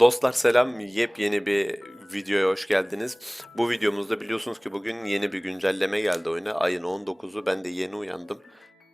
Dostlar selam, yepyeni bir videoya hoş geldiniz. Bu videomuzda biliyorsunuz ki bugün yeni bir güncelleme geldi oyuna. Ayın 19'u ben de yeni uyandım.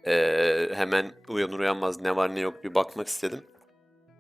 Ee, hemen uyanır uyanmaz ne var ne yok bir bakmak istedim.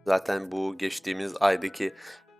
Zaten bu geçtiğimiz aydaki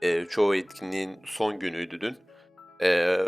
e, çoğu etkinliğin son günüydü dün. Ee,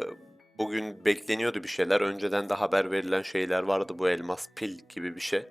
bugün bekleniyordu bir şeyler. Önceden de haber verilen şeyler vardı bu elmas pil gibi bir şey.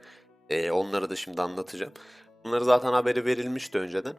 Ee, onları da şimdi anlatacağım. Bunları zaten haberi verilmişti önceden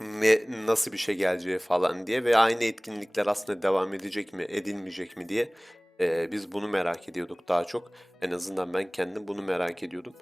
ne nasıl bir şey geleceği falan diye ve aynı etkinlikler aslında devam edecek mi, edilmeyecek mi diye e, biz bunu merak ediyorduk daha çok. En azından ben kendim bunu merak ediyordum.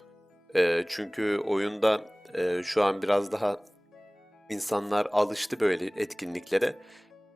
E, çünkü oyunda e, şu an biraz daha insanlar alıştı böyle etkinliklere.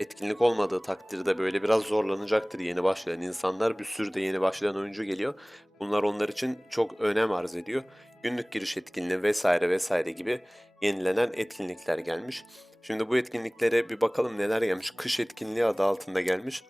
Etkinlik olmadığı takdirde böyle biraz zorlanacaktır yeni başlayan insanlar. Bir sürü de yeni başlayan oyuncu geliyor. Bunlar onlar için çok önem arz ediyor. Günlük giriş etkinliği vesaire vesaire gibi yenilenen etkinlikler gelmiş. Şimdi bu etkinliklere bir bakalım neler gelmiş. Kış etkinliği adı altında gelmiş.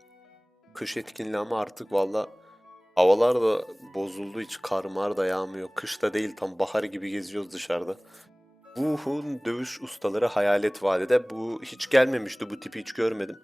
Kış etkinliği ama artık valla havalar da bozuldu hiç kar mar da yağmıyor. Kışta değil tam bahar gibi geziyoruz dışarıda. Wuhan dövüş ustaları Hayalet Vadide. Bu hiç gelmemişti. Bu tipi hiç görmedim.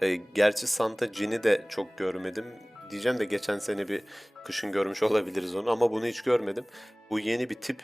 E, gerçi Santa Jin'i de çok görmedim. Diyeceğim de geçen sene bir kışın görmüş olabiliriz onu ama bunu hiç görmedim. Bu yeni bir tip.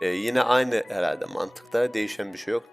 E, yine aynı herhalde mantıkta. Değişen bir şey yok.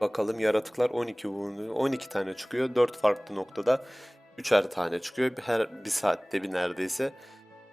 Bakalım yaratıklar 12 Wuhan'ı 12 tane çıkıyor. 4 farklı noktada 3'er tane çıkıyor. Her bir saatte bir neredeyse.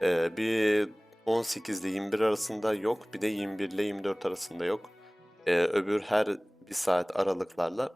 E, bir 18 ile 21 arasında yok. Bir de 21 ile 24 arasında yok. Ee, öbür her bir saat aralıklarla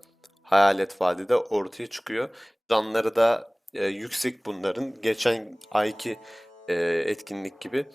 Hayalet Vadide ortaya çıkıyor. Canları da e, yüksek bunların. Geçen ayki e, etkinlik gibi.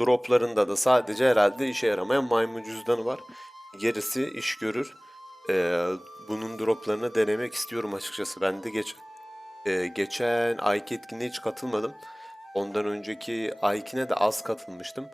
Droplarında da sadece herhalde işe yaramayan maymun cüzdanı var. Gerisi iş görür. Ee, bunun droplarını denemek istiyorum açıkçası. Ben de geç, e, geçen ayki etkinliğe hiç katılmadım. Ondan önceki Aykin'e de az katılmıştım.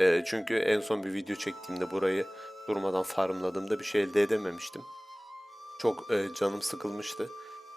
Ee, çünkü en son bir video çektiğimde burayı durmadan farmladığımda bir şey elde edememiştim. Çok e, canım sıkılmıştı.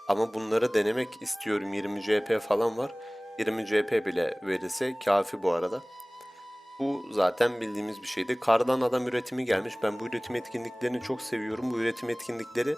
Ama bunları denemek istiyorum. 20 CP falan var. 20 CP bile verirse kafi bu arada. Bu zaten bildiğimiz bir şeydi. Kardan adam üretimi gelmiş. Ben bu üretim etkinliklerini çok seviyorum. Bu üretim etkinlikleri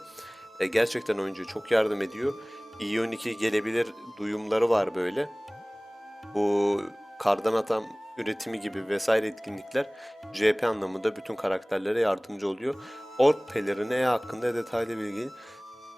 e, gerçekten oyuncuya çok yardım ediyor. İyi gelebilir duyumları var böyle. Bu kardan adam üretimi gibi vesaire etkinlikler CP anlamında bütün karakterlere yardımcı oluyor. Ork pelerini hakkında detaylı bilgi.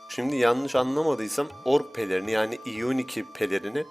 Şimdi yanlış anlamadıysam Ork pelerini yani Ioniki pelerini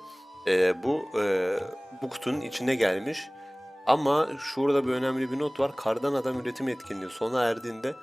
e, bu e, bu kutunun içine gelmiş. Ama şurada bir önemli bir not var. Kardan adam üretim etkinliği sona erdiğinde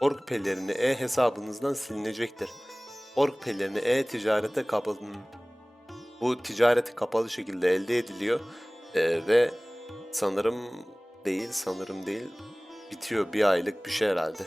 Ork pelerini E hesabınızdan silinecektir. Ork pelerini E ticarete kapalı bu ticareti kapalı şekilde elde ediliyor Ee, ve sanırım değil sanırım değil bitiyor bir aylık bir şey herhalde.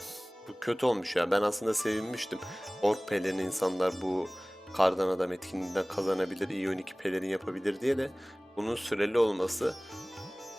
Bu kötü olmuş ya ben aslında sevinmiştim. Ork pelerini insanlar bu kardan adam etkinliğinden kazanabilir, iyi 12 pelerin yapabilir diye de bunun süreli olması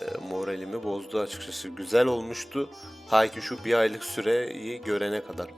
e, moralimi bozdu açıkçası. Güzel olmuştu ta ki şu bir aylık süreyi görene kadar.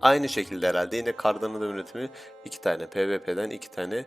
Aynı şekilde herhalde yine kardan adam üretimi iki tane PvP'den iki tane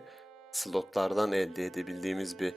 slotlardan elde edebildiğimiz bir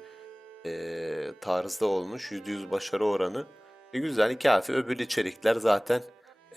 e, tarzda olmuş. %100 başarı oranı. E, güzel kafi. Öbür içerikler zaten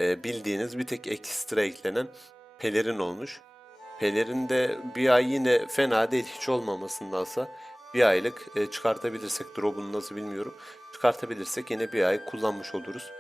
e, bildiğiniz bir tek ekstra eklenen pelerin olmuş. Pelerin de bir ay yine fena değil hiç olmamasındansa bir aylık e, çıkartabilirsek drop'unu nasıl bilmiyorum. Çıkartabilirsek yine bir ay kullanmış oluruz.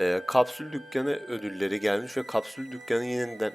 E, kapsül dükkanı ödülleri gelmiş ve kapsül dükkanı yeniden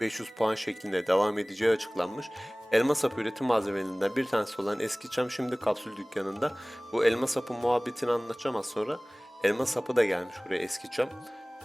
500 puan şeklinde devam edeceği açıklanmış. Elma sapı üretim malzemelerinden bir tanesi olan eski çam şimdi kapsül dükkanında. Bu elma sapı muhabbetini anlatacağım az sonra. Elma sapı da gelmiş buraya eski çam.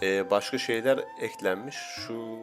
Ee, başka şeyler eklenmiş. Şu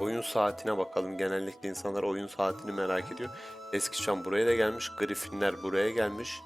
oyun saatine bakalım. Genellikle insanlar oyun saatini merak ediyor. Eski çam buraya da gelmiş. Griffinler buraya gelmiş.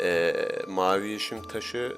Ee, mavi yeşim taşı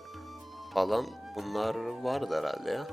falan bunlar vardı herhalde ya.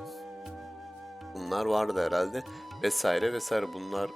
Bunlar vardı herhalde. Vesaire vesaire bunlar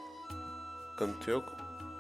sıkıntı yok.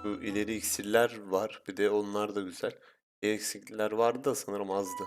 Bu ileri iksirler var. Bir de onlar da güzel. Eksikler vardı da sanırım azdı.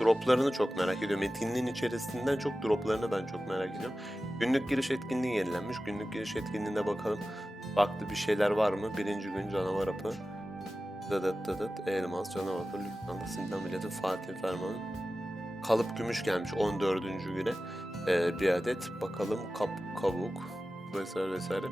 Droplarını çok merak ediyorum. Etkinliğin içerisinden çok droplarını ben çok merak ediyorum. Günlük giriş etkinliği yenilenmiş. Günlük giriş etkinliğine bakalım. Farklı bir şeyler var mı? Birinci gün canavar apı. Dıdıt dıdıt elmas canavar apı. Lütfen sinirden bileti Fatih Ferman'ın kalıp gümüş gelmiş 14. güne Ee, bir adet. Bakalım kap, kabuk vesaire vesaire.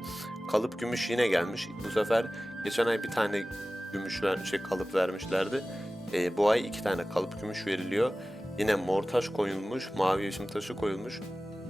Kalıp gümüş yine gelmiş. Bu sefer geçen ay bir tane gümüş ver, şey kalıp vermişlerdi. Ee, bu ay iki tane kalıp gümüş veriliyor. Yine mor taş koyulmuş, mavi yeşim taşı koyulmuş.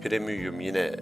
Premium yine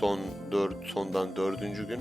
son 4 sondan dördüncü gün.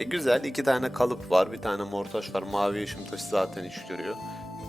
E güzel iki tane kalıp var, bir tane mor taş var. Mavi yeşim taşı zaten iş görüyor.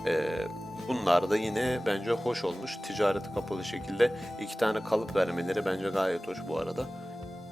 Ee, bunlar da yine bence hoş olmuş. Ticareti kapalı şekilde iki tane kalıp vermeleri bence gayet hoş bu arada.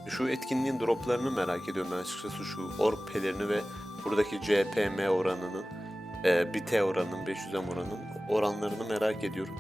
Şu etkinliğin droplarını merak ediyorum ben açıkçası şu ork pelerini ve buradaki CPM oranının, e, bite oranının, 500M oranının oranlarını merak ediyorum.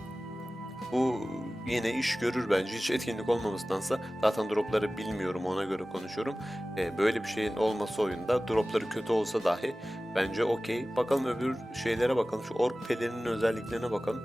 Bu yine iş görür bence. Hiç etkinlik olmamasındansa zaten dropları bilmiyorum ona göre konuşuyorum. Ee, böyle bir şeyin olması oyunda dropları kötü olsa dahi bence okey. Bakalım öbür şeylere bakalım. Şu ork pelerinin özelliklerine bakalım.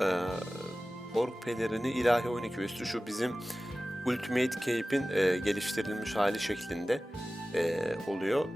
Ee, ork pelerini ilahi 12 üstü şu bizim Ultimate Cape'in e, geliştirilmiş hali şeklinde e, oluyor.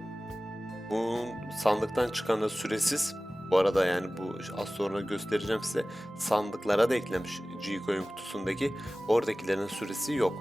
Bunun sandıktan çıkanı süresiz. Bu arada yani bu az sonra göstereceğim size. Sandıklara da eklemiş G-Coin kutusundaki. Oradakilerin süresi yok.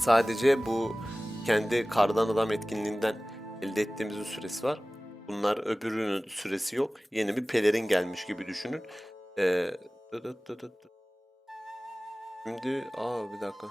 Sadece bu kendi kardan adam etkinliğinden elde ettiğimizin süresi var. Bunlar öbürünün süresi yok. Yeni bir pelerin gelmiş gibi düşünün. Ee. Şimdi aa bir dakika.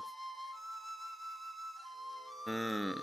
Hmm.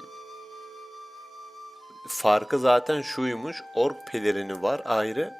Farkı zaten şuymuş. Ork pelerini var ayrı.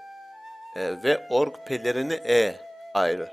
Ee, ve ork pelerini E ayrı.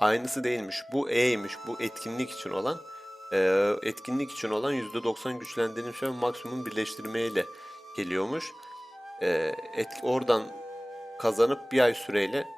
Aynısı değilmiş. Bu E'ymiş. Bu etkinlik için olan. Ee, etkinlik için olan %90 güçlendirilmiş ve maksimum birleştirmeyle geliyormuş. Ee, et- oradan kazanıp bir ay süreyle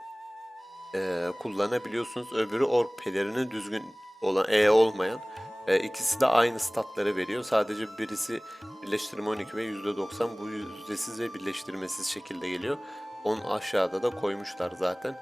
e, kullanabiliyorsunuz. Öbürü ork pelerini düzgün olan E olmayan. E, ikisi de aynı statları veriyor. Sadece birisi birleştirme 12 ve %90 bu yüzdesiz ve birleştirmesiz şekilde geliyor. Onun aşağıda da koymuşlar zaten.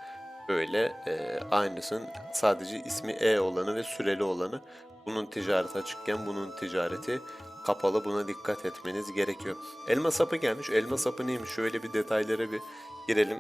Böyle e, aynısının sadece ismi E olanı ve süreli olanı. Bunun ticareti açıkken bunun ticareti kapalı. Buna dikkat etmeniz gerekiyor. Elma sapı gelmiş. Elma sapı neymiş? Şöyle bir detaylara bir girelim.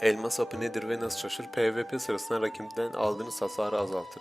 Elma sapı nedir ve nasıl çalışır? PvP sırasında rakipten aldığınız hasarı azaltır.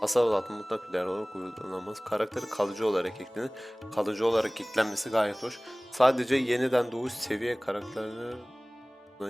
Hasar azaltma mutlak değer olarak uygulanamaz. Karakteri kalıcı olarak eklenir. Kalıcı olarak eklenmesi gayet hoş. Sadece yeniden doğuş seviye karakterleri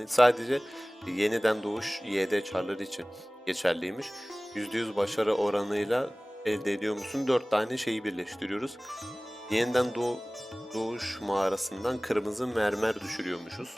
sadece yeniden doğuş YD çarları için geçerliymiş. %100 başarı oranıyla elde ediyor musun? 4 tane şeyi birleştiriyoruz. Yeniden doğu, doğuş mağarasından kırmızı mermer düşürüyormuşuz.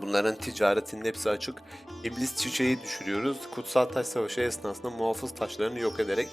Bunların ticaretinin hepsi açık. İblis çiçeği düşürüyoruz. Kutsal Taş Savaşı esnasında muhafız taşlarını yok ederek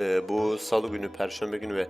e, bu salı günü, perşembe günü ve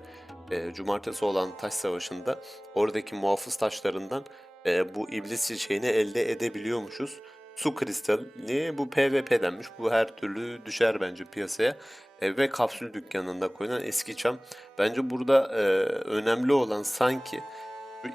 e, cumartesi olan taş savaşında oradaki muhafız taşlarından e, bu iblis çiçeğini elde edebiliyormuşuz. Su kristali bu PvP denmiş. Bu her türlü düşer bence piyasaya. E, ve kapsül dükkanında koyulan eski çam. Bence burada e, önemli olan sanki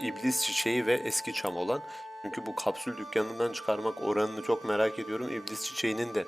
iblis çiçeği ve eski çam olan. Çünkü bu kapsül dükkanından çıkarmak oranını çok merak ediyorum. İblis çiçeğinin de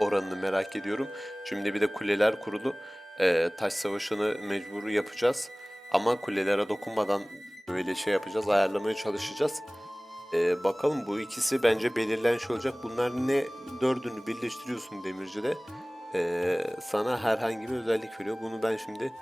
oranını merak ediyorum. Şimdi bir de kuleler kurulu. Ee, taş savaşını mecbur yapacağız. Ama kulelere dokunmadan böyle şey yapacağız. Ayarlamaya çalışacağız. Ee, bakalım bu ikisi bence belirlenmiş olacak. Bunlar ne dördünü birleştiriyorsun demircide. Ee, sana herhangi bir özellik veriyor. Bunu ben şimdi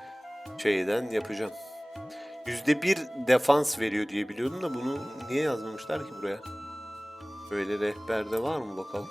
şeyden yapacağım. %1 defans veriyor diye biliyordum da bunu niye yazmamışlar ki buraya? Böyle rehberde var mı bakalım.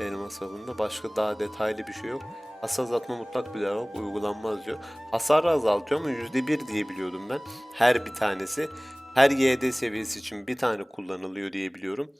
Elma sabında başka daha detaylı bir şey yok. Hasar azaltma mutlak bir olarak uygulanmaz diyor. Hasarı azaltıyor ama %1 diye biliyordum ben. Her bir tanesi. Her YD seviyesi için bir tane kullanılıyor diye biliyorum.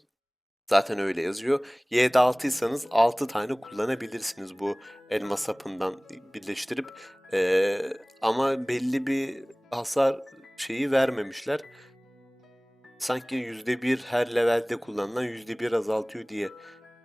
Zaten öyle yazıyor. Y'de 6'ysanız 6 tane kullanabilirsiniz bu elma sapından birleştirip. Ee, ama belli bir hasar şeyi vermemişler. Sanki %1 her levelde kullanılan %1 azaltıyor diye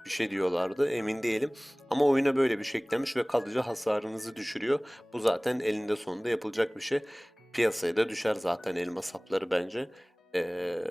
bir şey diyorlardı. Emin değilim. Ama oyuna böyle bir şey eklemiş ve kalıcı hasarınızı düşürüyor. Bu zaten elinde sonunda yapılacak bir şey. Piyasaya da düşer zaten elma sapları bence. Ee,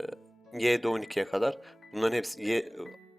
Y'de 12'ye kadar. Bunların hepsi Y,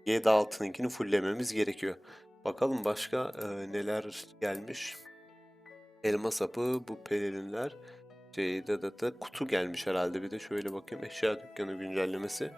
Y'de 6'nınkini fulllememiz gerekiyor. Bakalım başka e, neler gelmiş. Elma sapı, bu pelerinler. Şeyde de, de kutu gelmiş herhalde. Bir de şöyle bakayım eşya dükkanı güncellemesi.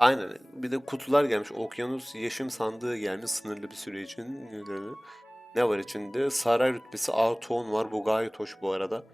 Aynen. Bir de kutular gelmiş. Okyanus yeşim sandığı gelmiş sınırlı bir süre için. Ne var içinde? Saray rütbesi 10 var. Bu gayet hoş bu arada.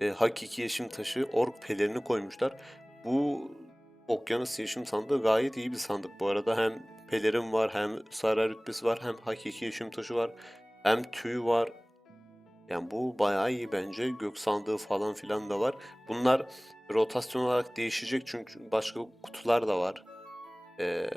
E, hakiki yeşim taşı ork pelerini koymuşlar. Bu okyanus yeşim sandığı gayet iyi bir sandık bu arada. Hem pelerin var hem saray rütbesi var hem hakiki yeşim taşı var. Hem tüy var. Yani bu bayağı iyi bence. Gök sandığı falan filan da var. Bunlar rotasyon olarak değişecek çünkü başka kutular da var. Ee,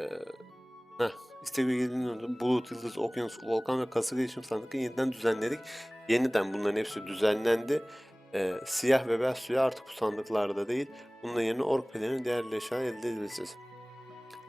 heh, istek gelinin Bulut, Yıldız, Okyanus, Volkan ve Kasırga Yeşim sandıkı yeniden düzenledik. Yeniden bunların hepsi düzenlendi. Ee, siyah ve beyaz suya artık bu sandıklarda değil. Bunun yerine ork pelerini değerli eşya elde edebilirsiniz.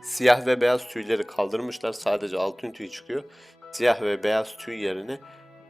Siyah ve beyaz tüyleri kaldırmışlar. Sadece altın tüy çıkıyor. Siyah ve beyaz tüy yerine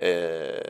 ee,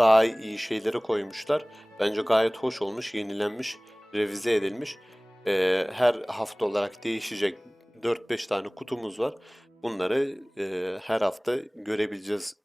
daha iyi şeyleri koymuşlar. Bence gayet hoş olmuş, yenilenmiş, revize edilmiş. Ee, her hafta olarak değişecek 4-5 tane kutumuz var. Bunları e, her hafta görebileceğiz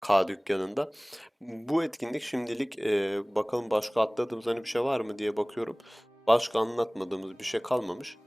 K dükkanında. Bu etkinlik şimdilik e, bakalım başka atladığımız hani bir şey var mı diye bakıyorum. Başka anlatmadığımız bir şey kalmamış.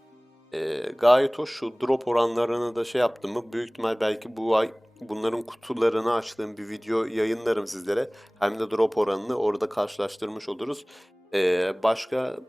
E, gayet hoş şu drop oranlarını da şey yaptım mı büyük ihtimal belki bu ay bunların kutularını açtığım bir video yayınlarım sizlere. Hem de drop oranını orada karşılaştırmış oluruz. E, başka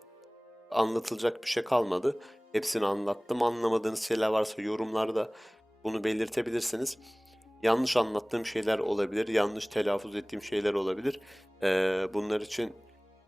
anlatılacak bir şey kalmadı. Hepsini anlattım. Anlamadığınız şeyler varsa yorumlarda bunu belirtebilirsiniz. Yanlış anlattığım şeyler olabilir, yanlış telaffuz ettiğim şeyler olabilir. Ee, bunlar için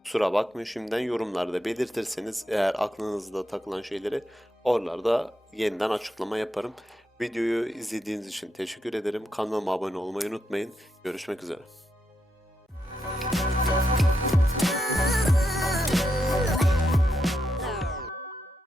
kusura bakmayın. Şimdiden yorumlarda belirtirseniz eğer aklınızda takılan şeyleri oralarda yeniden açıklama yaparım. Videoyu izlediğiniz için teşekkür ederim. Kanalıma abone olmayı unutmayın. Görüşmek üzere.